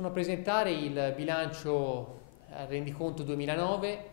Sono a presentare il bilancio eh, rendiconto 2009,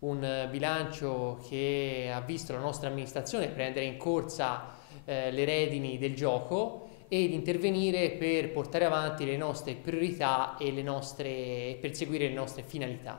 un bilancio che ha visto la nostra amministrazione prendere in corsa eh, le redini del gioco ed intervenire per portare avanti le nostre priorità e le nostre, perseguire le nostre finalità.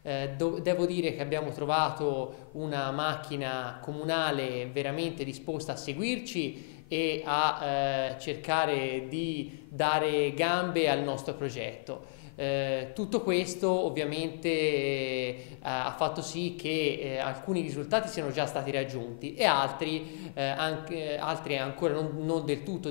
Eh, devo dire che abbiamo trovato una macchina comunale veramente disposta a seguirci e a eh, cercare di dare gambe al nostro progetto. Eh, tutto questo ovviamente eh, ha fatto sì che eh, alcuni risultati siano già stati raggiunti e altri, eh, anche, altri ancora non, non, del tutto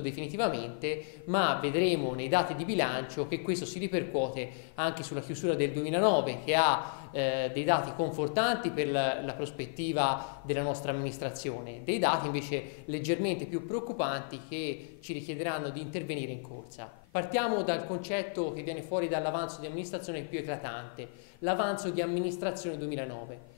definitivamente, ma vedremo nei dati di bilancio che questo si ripercuote anche sulla chiusura del 2009 che ha eh, dei dati confortanti per la, la, prospettiva della nostra amministrazione, dei dati invece leggermente più preoccupanti che ci richiederanno di intervenire in corsa. Partiamo dal concetto che viene fuori dall'avanzo di amministrazione più eclatante, l'avanzo di amministrazione 2009.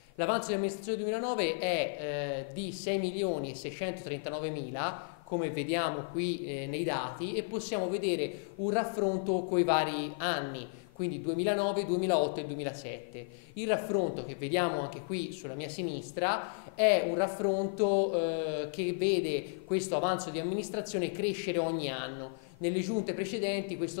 L'avanzo di amministrazione 2009 è eh, di 6 milioni e 639 mila, come vediamo qui eh, nei dati, e possiamo vedere un raffronto con i vari anni quindi 2009, 2008 e 2007. Il raffronto che vediamo anche qui sulla mia sinistra è un raffronto eh, che vede questo avanzo di amministrazione crescere ogni anno. Nelle giunte precedenti questo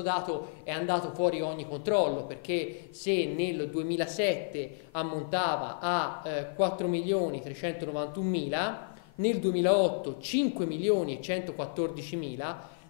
dato è andato fuori ogni controllo perché se nel 2007 ammontava a eh, 4 milioni 391 mila, nel 2008 5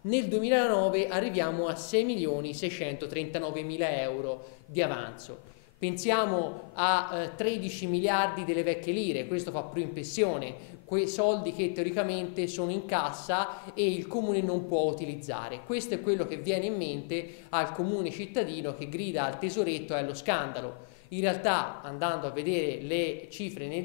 milioni 114 mila, nel 2009 arriviamo a 6 milioni 639 mila euro di avanzo. Pensiamo a eh, 13 miliardi delle vecchie lire, questo fa più impressione, quei soldi che teoricamente sono in cassa e il comune non può utilizzare. Questo è quello che viene in mente al comune cittadino che grida al tesoretto e allo scandalo. In realtà, andando a vedere le cifre nel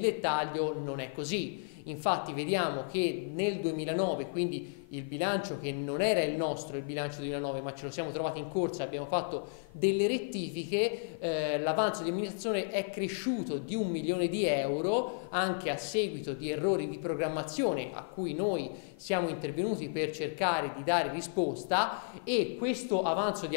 dettaglio, non è così. Infatti vediamo che nel 2009, quindi il bilancio che non era il nostro, il bilancio 2009, ma ce lo siamo trovati in corsa, abbiamo fatto delle rettifiche, eh, l'avanzo di amministrazione è cresciuto di un milione di euro anche a seguito di errori di programmazione a cui noi siamo intervenuti per cercare di dare risposta e questo avanzo di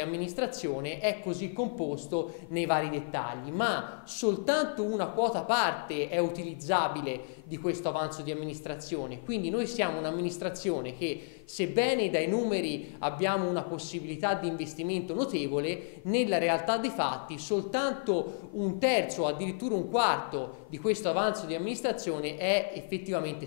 amministrazione è così composto nei vari dettagli, ma soltanto una quota parte è utilizzabile di questo avanzo di amministrazione. Quindi noi siamo un'amministrazione che, sebbene dai numeri abbiamo una possibilità di investimento notevole, nella realtà dei fatti soltanto un terzo o addirittura un quarto di questo avanzo di amministrazione è effettivamente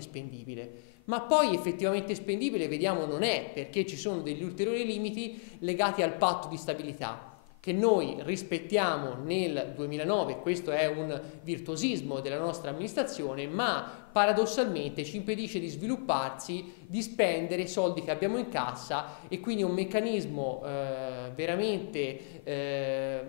spendibile. Ma poi effettivamente spendibile vediamo non è perché ci sono degli ulteriori limiti legati al patto di stabilità che noi rispettiamo nel 2009, questo è un virtuosismo della nostra amministrazione, ma paradossalmente ci impedisce di svilupparsi, di spendere soldi che abbiamo in cassa e quindi un meccanismo eh, veramente eh,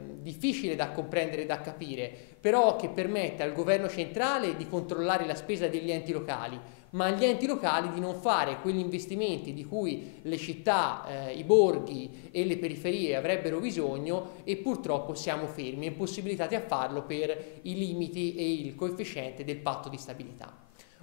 difficile da comprendere e da capire, però che permette al governo centrale di controllare la spesa degli enti locali ma agli enti locali di non fare quegli investimenti di cui le città, eh, i borghi e le periferie avrebbero bisogno e purtroppo siamo fermi, impossibilitati a farlo per i limiti e il coefficiente del patto di stabilità.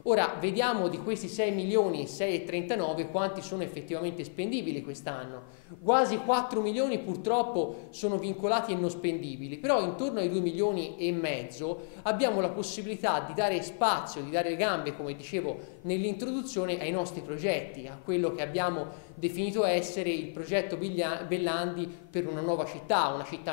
Ora vediamo di questi 6 milioni e 6,39 quanti sono effettivamente spendibili quest'anno. Quasi 4 milioni purtroppo sono vincolati e non spendibili, però intorno ai 2 milioni e mezzo abbiamo la possibilità di dare spazio, di dare gambe, come dicevo nell'introduzione, ai nostri progetti, a quello che abbiamo definito essere il progetto Bellandi per una nuova città, una città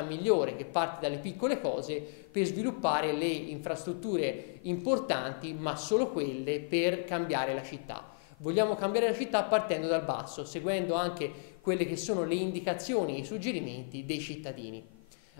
migliore che parte dalle piccole cose per sviluppare le infrastrutture importanti, ma solo quelle per cambiare la città. Vogliamo cambiare la città partendo dal basso, seguendo anche quelle che sono le indicazioni e i suggerimenti dei cittadini.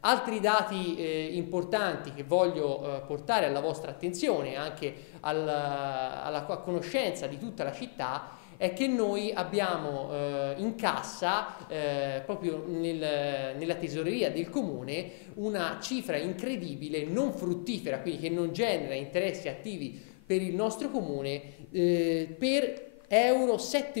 Altri dati eh, importanti che voglio eh, portare alla vostra attenzione, anche alla, alla conoscenza di tutta la città, è che noi abbiamo eh, in cassa, eh, proprio nel, nella tesoreria del comune, una cifra incredibile, non fruttifera, quindi che non genera interessi attivi per il nostro comune, eh, per euro 7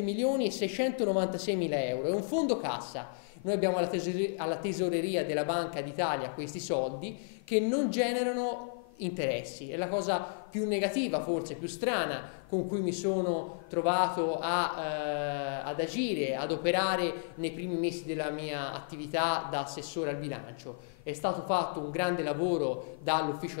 milioni e 696 mila euro, è un fondo cassa. Noi abbiamo alla tesoreria, della Banca d'Italia questi soldi che non generano interessi. È la cosa più negativa, forse più strana, con cui mi sono trovato a, eh, ad agire, ad operare nei primi mesi della mia attività da assessore al bilancio. È stato fatto un grande lavoro dall'ufficio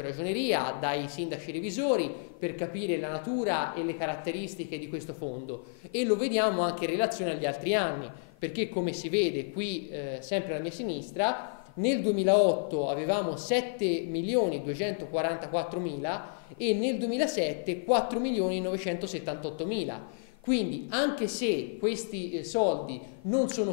ragioneria, dai sindaci revisori per capire la natura e le caratteristiche di questo fondo e lo vediamo anche in relazione agli altri anni, perché come si vede qui eh, sempre alla mia sinistra, nel 2008 avevamo 7 milioni 244 mila e nel 2007 4 milioni 978 mila. Quindi anche se questi eh, soldi non sono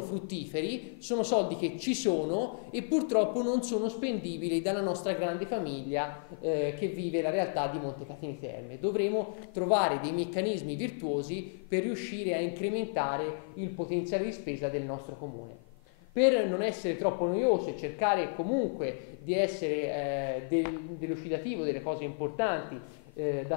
fruttiferi, sono soldi che ci sono e purtroppo non sono spendibili dalla nostra grande famiglia eh, che vive la realtà di Montecatini Terme. Dovremo trovare dei meccanismi virtuosi per riuscire a incrementare il potenziale di spesa del nostro comune. Per non essere troppo noioso e cercare comunque di essere eh, del, delucidativo delle cose importanti eh, da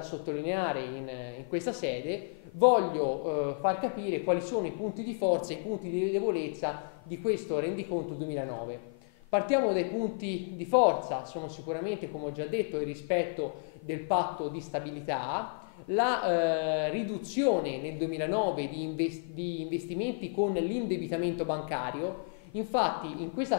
sottolineare in, in, questa sede, voglio eh, far capire quali sono i punti di forza e i punti di debolezza di questo rendiconto 2009. Partiamo dai punti di forza, sono sicuramente, come ho già detto, il rispetto del patto di stabilità, la eh, riduzione nel 2009 di, invest- di investimenti con l'indebitamento bancario, Infatti in questa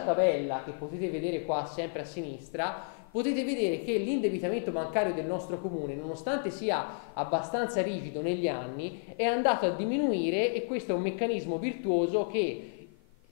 tabella che potete vedere qua sempre a sinistra, potete vedere che l'indebitamento bancario del nostro comune, nonostante sia abbastanza rigido negli anni, è andato a diminuire e questo è un meccanismo virtuoso che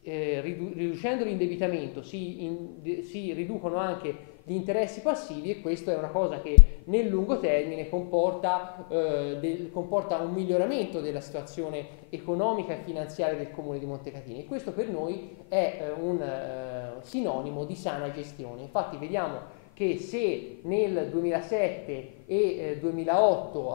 eh, riducendo l'indebitamento si, in, si riducono anche gli interessi passivi e questo è una cosa che nel lungo termine comporta, eh, del, comporta un miglioramento della situazione economica e finanziaria del comune di Montecatini e questo per noi è eh, un eh, sinonimo di sana gestione. Infatti vediamo che se nel 2007 e 2008 eh,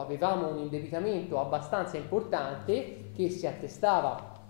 avevamo un indebitamento abbastanza importante che si attestava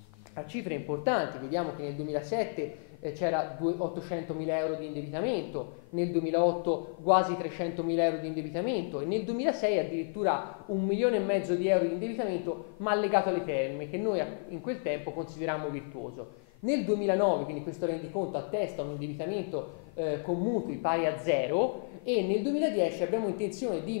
a cifre importanti, vediamo che nel 2007 eh, c'era 800 mila euro di indebitamento, nel 2008 quasi 300 mila euro di indebitamento e nel 2006 addirittura un milione e mezzo di euro di indebitamento ma legato alle terme che noi in quel tempo considerammo virtuoso. Nel 2009, quindi questo rendiconto attesta un indebitamento eh, con mutui pari a zero e nel 2010 abbiamo intenzione di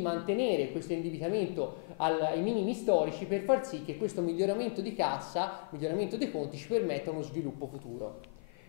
mantenere questo indebitamento ai minimi storici per far sì che questo miglioramento di cassa, miglioramento dei conti ci permetta uno sviluppo futuro.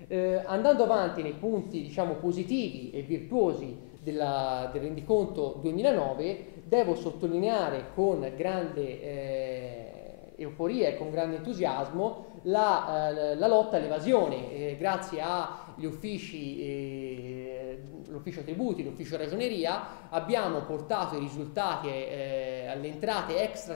Eh, andando avanti nei punti diciamo, positivi e virtuosi della, del rendiconto 2009, devo sottolineare con grande eh, euforia e con grande entusiasmo la, eh, la lotta all'evasione. Eh, grazie agli uffici, eh, l'ufficio tributi, l'ufficio ragioneria, abbiamo portato i risultati eh, alle entrate extra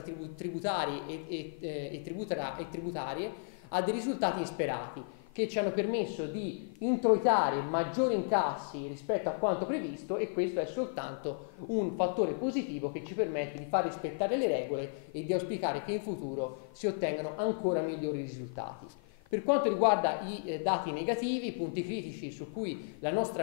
tributarie e, e, e, tributarie a dei risultati insperati che ci hanno permesso di introitare maggiori incassi rispetto a quanto previsto e questo è soltanto un fattore positivo che ci permette di far rispettare le regole e di auspicare che in futuro si ottengano ancora migliori risultati. Per quanto riguarda i eh, dati negativi, i punti critici su cui la nostra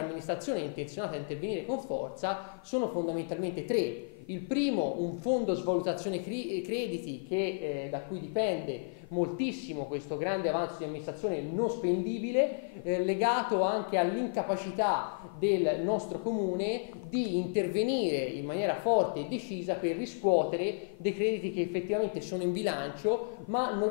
amministrazione è intenzionata a intervenire con forza sono fondamentalmente tre. Il primo, un fondo svalutazione crediti che, eh, da cui dipende moltissimo questo grande avanzo di amministrazione non spendibile, eh, legato anche all'incapacità del nostro comune di intervenire in maniera forte e decisa per riscuotere dei crediti che effettivamente sono in bilancio ma non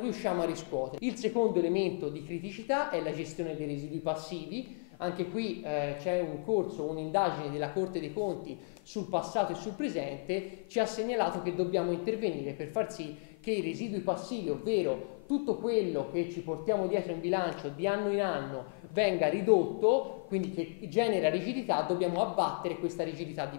riusciamo a riscuotere. Il secondo elemento di criticità è la gestione dei residui passivi. Anche qui eh, c'è un corso, un'indagine della Corte dei Conti sul passato e sul presente, ci ha segnalato che dobbiamo intervenire per far sì che i residui passivi, ovvero tutto quello che ci portiamo dietro in bilancio di anno in anno venga ridotto, quindi che genera rigidità, dobbiamo abbattere questa rigidità di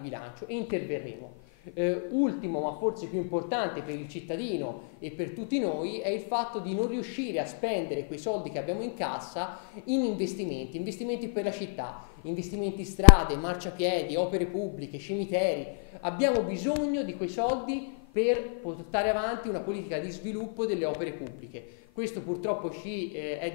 bilancio e interverremo. Eh, ultimo, ma forse più importante per il cittadino e per tutti noi, è il fatto di non riuscire a spendere quei soldi che abbiamo in cassa in investimenti, investimenti per la città, investimenti in strade, marciapiedi, opere pubbliche, cimiteri. Abbiamo bisogno di quei soldi per portare avanti una politica di sviluppo delle opere pubbliche. Questo purtroppo ci eh, è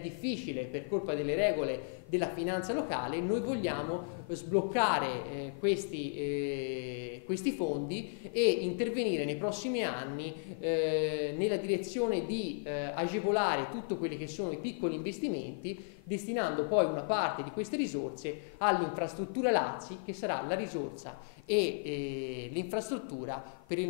difficile per colpa delle regole della finanza locale, noi vogliamo sbloccare eh, questi, eh, questi, fondi e intervenire nei prossimi anni eh, nella direzione di eh, agevolare tutti quelli che sono i piccoli investimenti, destinando poi una parte di queste risorse all'infrastruttura Lazzi, che sarà la risorsa e eh, l'infrastruttura per il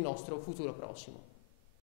nostro futuro prossimo.